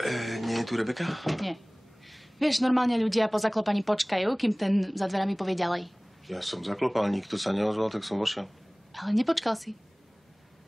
E, nie je tu Rebeka? Nie. Vieš, normálne ľudia po zaklopaní počkajú, kým ten za dverami povie ďalej. Ja som zaklopal, nikto sa neozval, tak som vošiel. Ale nepočkal si.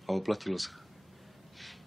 A oplatilo sa.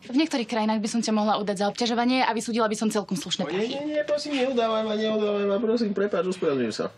V niektorých krajinách by som ťa mohla udať za obťažovanie a vysúdila by som celkom slušné prachy. nie, nie, prosím, neudávaj ma, neudávaj ma, prosím, prepáč, uspravedlňujem sa.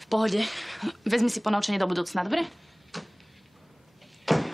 V pohode. Vezmi si ponaučenie do budúcna, dobre?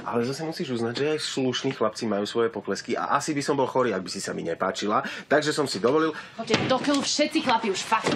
Ale zase musíš uznať, že aj slušní chlapci majú svoje poklesky a asi by som bol chorý, ak by si sa mi nepáčila. Takže som si dovolil... Choďte do keľu všetci chlapi už, fakt.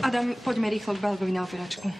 Adam, poďme rýchlo k Balgovi na operačku.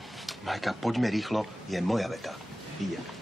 Majka, poďme rýchlo, je moja veta. Ide.